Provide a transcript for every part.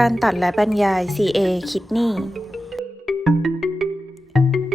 การตัดและบรรยาย CA Kidney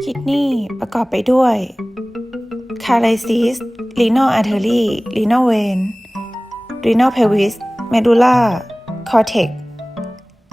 Kidney ประกอบไปด้วย Calycis Renal Artery Renal Vein Renal Pelvis Medulla Cortex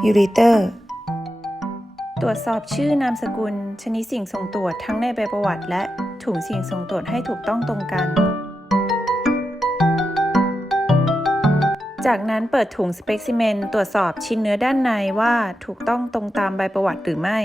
Ureter ตรวจสอบชื่อนามสกุล ชนิดสิ่งส่งตรวจทั้งในใบประวัติและถุงสิ่งส่งตรวจให้ถูกต้องตรงกัน จากนั้นเปิดถุงสเปกซิเมนตรวจสอบชิ้นเนื้อด้านในว่าถูกต้องตรงตามใบประวัติหรือไม่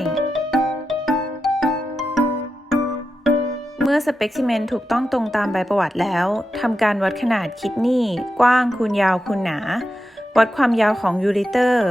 เมื่อสเปกซิเมนถูกต้องตรงตามใบประวัติแล้วทำการวัดขนาดคิดนี่ กว้างคูณยาวคูณหนา วัดความยาวของยูริเตอร์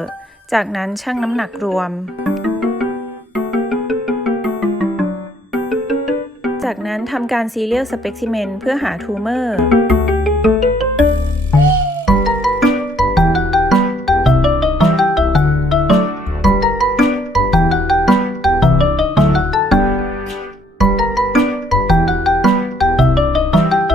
จากนั้นชั่งน้ำหนักรวมจากนั้นทำการซีเรียลสเปกซิเมนเพื่อหาทูเมอร์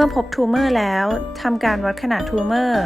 มื่อพบทูเมอร์แล้วทำการวัดขนาดทูเมอร์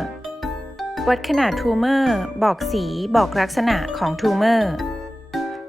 วัดขนาดทูเมอร์บอกสีบอกลักษณะของทูเมอร์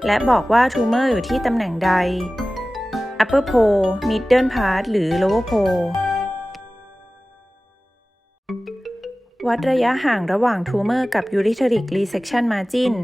และบอกว่าทูเมอร์อยู่ที่ตำแหน่งใด upper pole middle part หรือ lower pole วัดระยะห่างระหว่างทูเมอร์กับ ureteric resection margin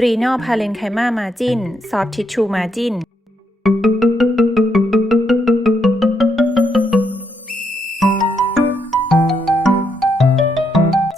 renal parenchyma margin soft tissue margin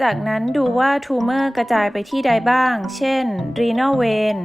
จากนั้นดูว่าทูเมอร์กระจายไปที่ใดบ้าง เช่น renal vein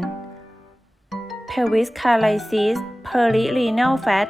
pelvis calycis perirenal fat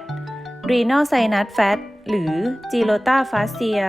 renal sinus fat หรือ Gilota fascia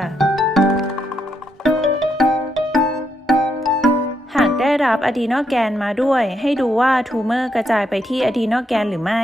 หากได้รับอะดีนอแกนมาด้วย ให้ดูว่าทูเมอร์กระจายไปที่อะดีนอแกนหรือไม่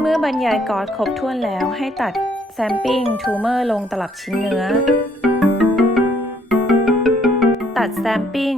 เมื่อบรรยายกอดครบถ้วนแล้วให้ตัด แซมปิ้งทูเมอร์ลงตลับชิ้นเนื้อ ตัดแซมปิ้ง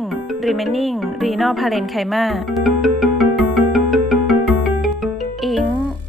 remaining renal parenchyma อิง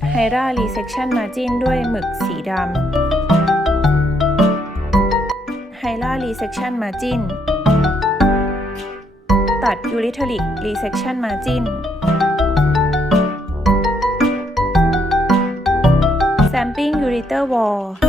ไฮรารีเซ c ชันมาจินด้วยหมึกสีดำไฮรารีเซ c ชันมาจินตัดยูริทลิกรีเซ c ชันมาจิน Sampling ureter wall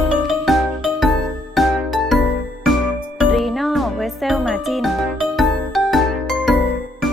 renal vessel margin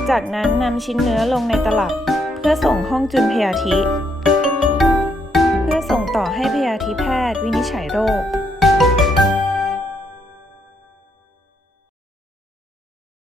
จากนั้นนำชิ้นเนื้อลงในตลับ เพื่อส่งห้องจุลพยาธิ เพื่อส่งต่อให้พยาธิแพทย์วินิจฉัยโรค